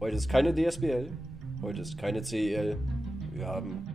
Heute ist keine DSBL. Heute ist keine CEL. Wir haben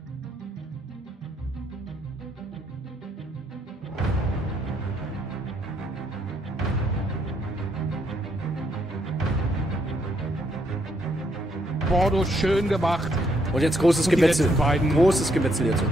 Bordeaux schön gemacht. Und jetzt großes Und Gemetzel. Großes Gemetzel jetzt.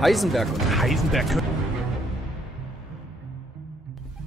Heisenberg und Heisenberg.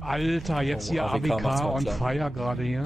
Alter, jetzt Oh, hier AWK on klar. fire gerade hier.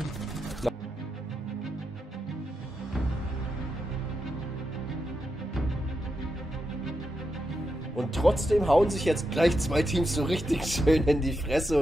Und trotzdem hauen sich jetzt gleich zwei Teams so richtig schön in die Fresse.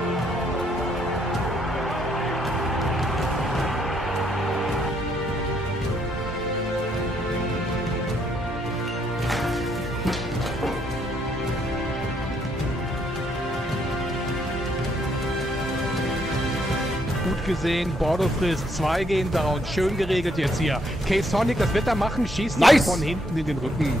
Gut gesehen, Bordeaux frisst, zwei gehen down. Schön geregelt jetzt hier. K-Sonic, das wird er machen, schießt Nice! von hinten in den Rücken.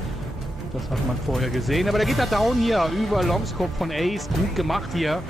Das hat man vorher gesehen. Aber der geht da down hier über Longscope von Ace. Gut gemacht hier.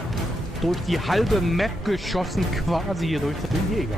Durch die halbe Map geschossen quasi hier durch den Jäger.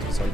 Interessant.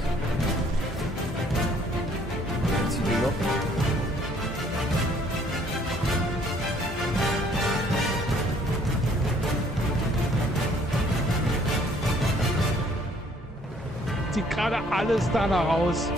Sieht gerade alles danach aus,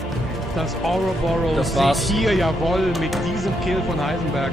dass Ouroboros sich hier, jawohl, mit diesem Kill von Heisenberg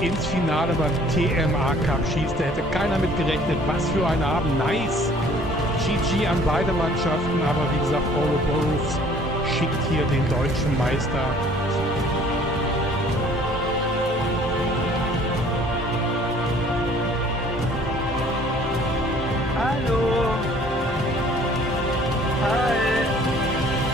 ins Finale beim TMA Cup schießt. Da hätte keiner mit gerechnet. Was für ein Abend. Nice. GG an beide Mannschaften, aber wie gesagt, Ouroboros schickt hier den deutschen Meister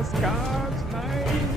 das Gas, nein.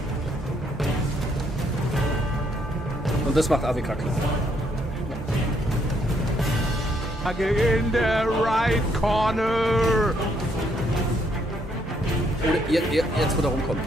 Und das macht AWK klar. In der right corner. Oder ihr- ihr- Jetzt, wo er rumkommt.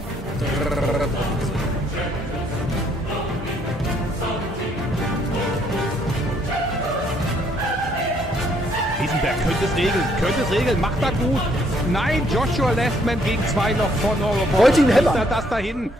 Riesenberg könnte es regeln, könnte es regeln, macht er gut. Nein, Joshua Leftman gegen zwei noch von Ouroboros. Wollte ihn hämmern. Er das dahin.